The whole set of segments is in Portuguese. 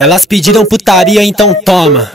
Elas pediram putaria, então toma.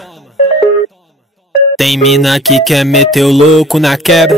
Tem mina que quer meter o louco na quebra.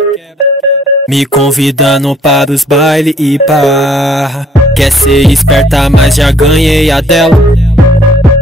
Me convidando para os bailes e pá. Quer ser esperta, mas já ganhei a dela.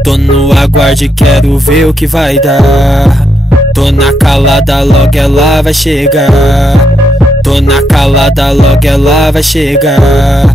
Tô no aguarde, quero ver o que vai dar. Tô na calada, logo ela vai chegar. Tô na calada, logo ela vai chegar.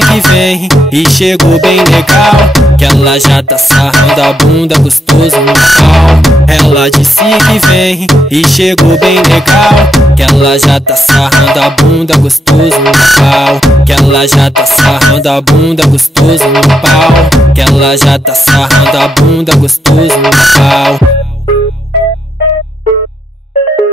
Que vem e chegou bem legal Que ela já tá sarrando a bunda gostoso no pau. Ela disse que vem e chegou bem legal Que ela já tá sarrando a bunda gostoso no pau. Que ela já tá sarrando a bunda gostoso no pau. Que ela já tá sarrando a bunda gostoso no pau.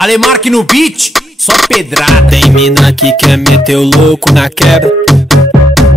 Alemarque no beat só pedrada. Tem mina que quer meter o louco na quebra.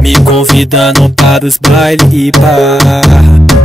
Me convidando para os bailes e pá.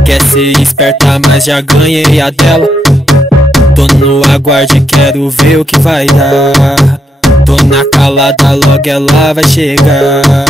Quer ser esperta, mas já ganhei a dela. Tô no aguarde, quero ver o que vai dar. Tô na calada, logo ela vai chegar.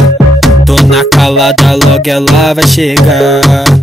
Tô na calada, logo ela vai chegar.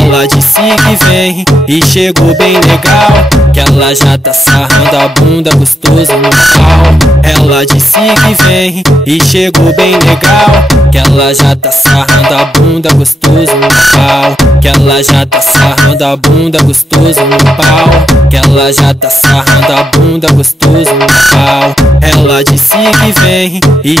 Ela disse que vem e chegou bem legal Que ela já tá sarrando a bunda gostoso no pau Ela disse que vem e chegou bem legal Que ela já tá sarrando a bunda gostoso no pau. Que ela já tá sarrando a bunda gostoso no pau. Que ela já tá sarrando a bunda gostoso no pau. Ela disse que vem e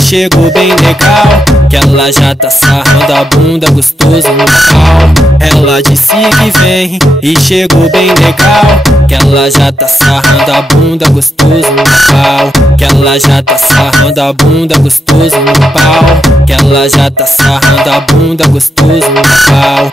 chegou bem legal Que ela já tá sarrando a bunda gostoso no pau Ela disse que vem e chegou bem legal Que ela já tá sarrando a bunda gostoso no pau Que ela já tá sarrando a bunda gostoso no pau Que ela já tá sarrando a bunda gostoso no pau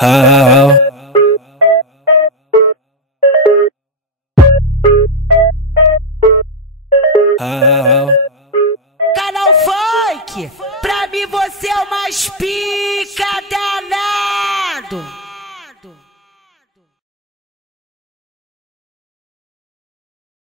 ah. Ah. Canal Guilherme, você é o mais pica danado.